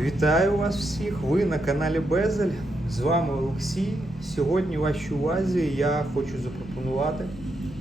Вітаю вас всіх! Ви на каналі Безель. З вами Олексій. Сьогодні вашій увазі я хочу запропонувати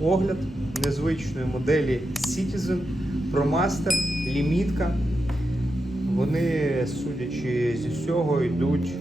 огляд незвичної моделі Citizen ProMaster лімітка. Вони, судячи зі всього, йдуть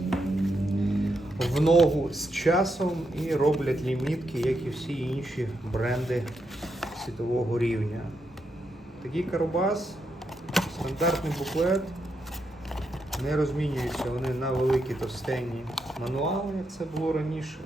в ногу з часом і роблять лімітки, як і всі інші бренди світового рівня. Такий карабас, стандартний буклет. Не розмінюються вони на великі товстенні мануали, як це було раніше.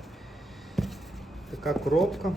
Така коробка.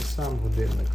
І сам годинник.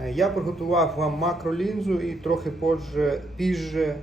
Е, Я приготував вам макролінзу і трохи позже, пізже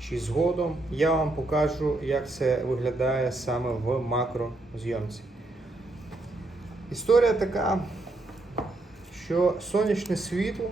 чи згодом я вам покажу, як це виглядає саме в макрозйомці. Історія така, що сонячне світло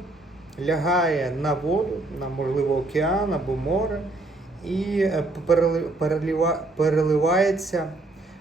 лягає на воду, на можливо океан або море, і е, перели- перелива- переливається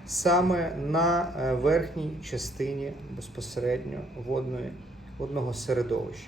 саме на е, верхній частині безпосередньо водної, водного середовища.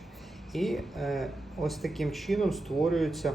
І е, ось таким чином створюється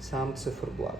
сам циферблат.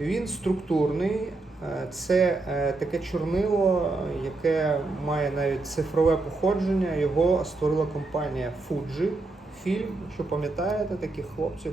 Він структурний, е, це е, таке чорнило, яке має навіть цифрове походження. Його створила компанія Fuji. Фільм, Що пам'ятаєте, таких хлопців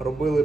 робили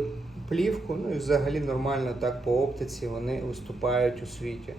плівку, ну і взагалі нормально так по оптиці вони виступають у світі.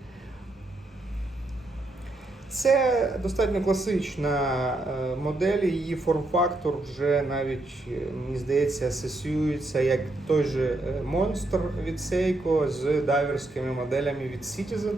Це достатньо класична е, модель, її форм-фактор вже навіть, е, мені здається, асоціюється як той же е, монстр від Seiko з дайверськими моделями від Citizen.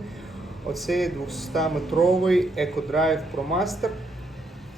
Оцей 200-метровий EcoDrive ProMaster,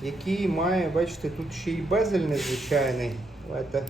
який має, бачите, тут ще й безель незвичайний. Давайте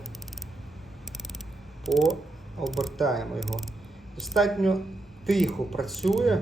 пообертаємо його. Достатньо тихо працює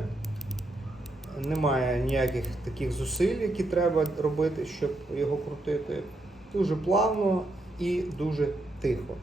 немає ніяких таких зусиль, які треба робити, щоб його крутити. Дуже плавно і дуже тихо.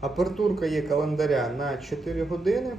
Апертурка є календаря на 4 години.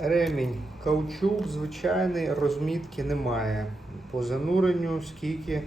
Ремінь каучук, звичайний, розмітки немає. По зануренню, скільки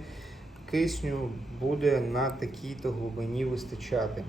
кисню буде на такій-то глибині вистачати.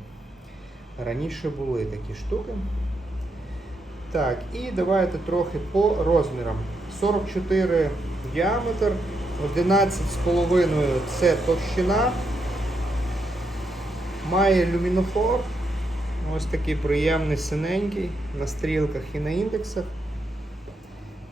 Раніше були такі штуки. Так, і давайте трохи по розмірам. 44 діаметр, 11,5 це товщина. Має люмінофор. Ось такий приємний синенький на стрілках і на індексах.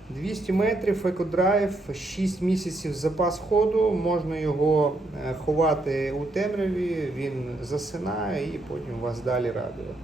200 метрів екодрайв, 6 місяців запас ходу, можна його е, ховати у темряві, він засинає і потім вас далі радує.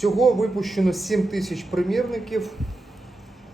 Всього випущено 7 тисяч примірників.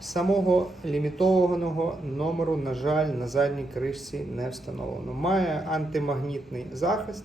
Самого лімітованого номеру, на жаль, на задній кришці не встановлено. Має антимагнітний захист.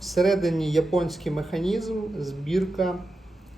Всередині японський механізм, збірка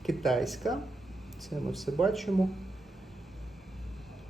китайська. Це ми все бачимо.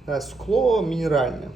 Е, Скло мінеральне.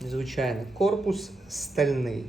Звичайно, корпус стальний.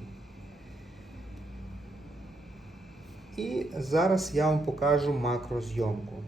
І зараз я вам покажу макрозйомку.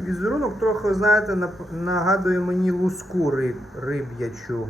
Такий Візерунок трохи, знаєте, нагадує мені луску риб, риб'ячу.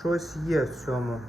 Щось є в цьому.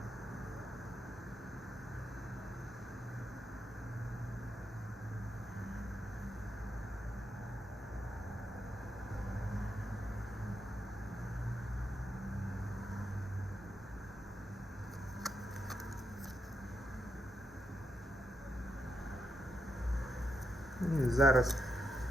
І зараз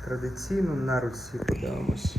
традиційно на руці подивимось.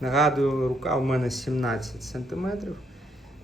Нагадую, рука в мене 17 см.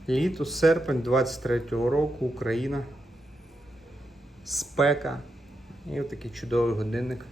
Літо, серпень 23-го року, Україна. Спека. І отакий чудовий годинник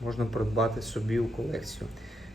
можна придбати собі у колекцію.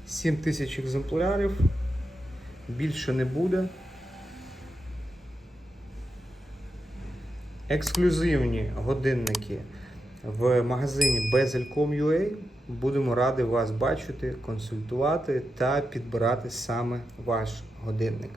7 тисяч екземплярів. Більше не буде. Ексклюзивні годинники в магазині bezel.com.ua. Будемо раді вас бачити, консультувати та підбирати саме ваш годинник.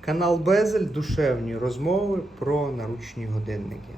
Канал Безель душевні розмови про наручні годинники.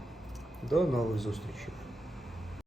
До нових зустрічей!